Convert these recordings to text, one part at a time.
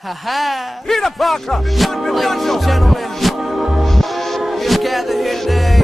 Ha ha. Peter Parker! Ladies and gentlemen, we are gathered here today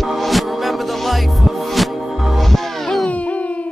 to remember the life of,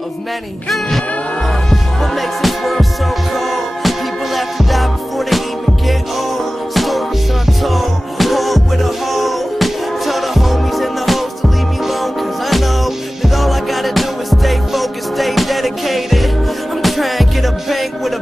of many. What makes this world so cold? People have to die before they even get old. Stories untold, hole with a hole. Tell the homies and the hoes to leave me alone, cause I know that all I gotta do is stay focused, stay dedicated. I'm trying to get a bank with a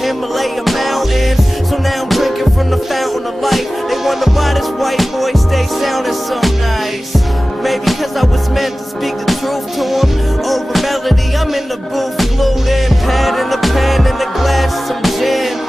Himalaya mountains. So now I'm drinking from the fountain of life. They wonder why this white boy stays sounding so nice. Maybe cause I was meant to speak the truth to him. Over melody, I'm in the booth, glued in. Pad and a pen and a glass, some gin.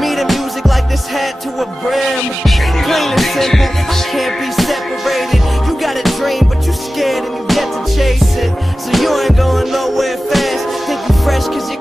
Me the music like this hat to a brim. Plain and simple, I can't be separated. You got a dream, but you scared and you yet to chase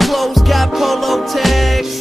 clothes got polo tags.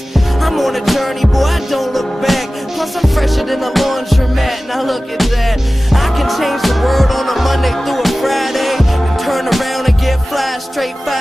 I'm on a journey, boy, I don't look back. Plus, I'm fresher than a laundromat. Now look at that. I can change the world on a Monday through a Friday. And turn around and get fly straight five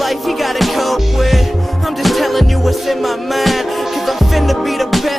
life he gotta cope with. I'm just telling you what's in my mind. Cause I'm finna be the best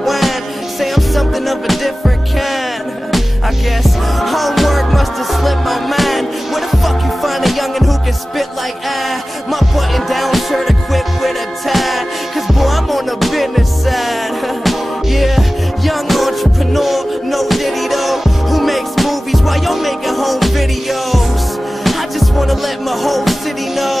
the whole city know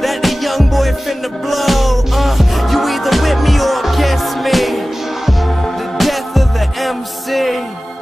that the young boy finna blow. Uh, you either with me or against me. The death of the MC.